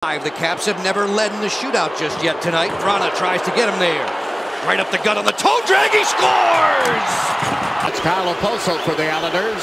The Caps have never led in the shootout just yet tonight. Vrana tries to get him there. Right up the gut on the toe drag, he scores! That's Kyle Okposo for the Islanders.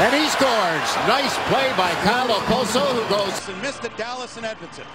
And he scores. Nice play by Kyle Okposo, who goes. And missed at Dallas and Edmonton.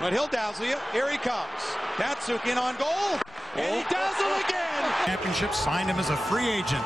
But he'll dazzle you. Here he comes. Datsyuk in on goal. And he dazzle again. Championship signed him as a free agent.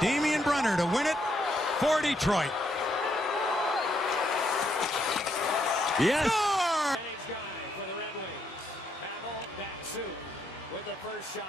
Damien Brunner to win it for Detroit. Yes. Score! with the first shot.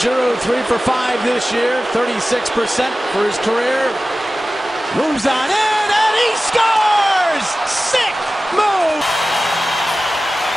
Giroux three for five this year, 36% for his career. Moves on in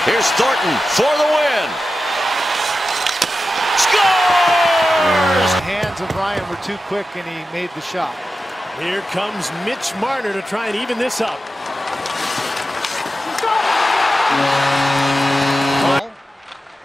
Here's Thornton for the win. Scores! The hands of Ryan were too quick and he made the shot. Here comes Mitch Marner to try and even this up.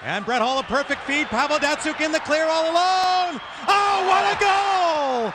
And Brett Hull a perfect feed. Pavel Datsyuk in the clear all alone. Oh, what a goal!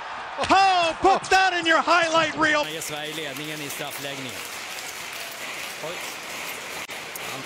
Oh, put that in your highlight reel.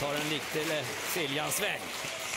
Tar en riktig Siljansväng. Eh,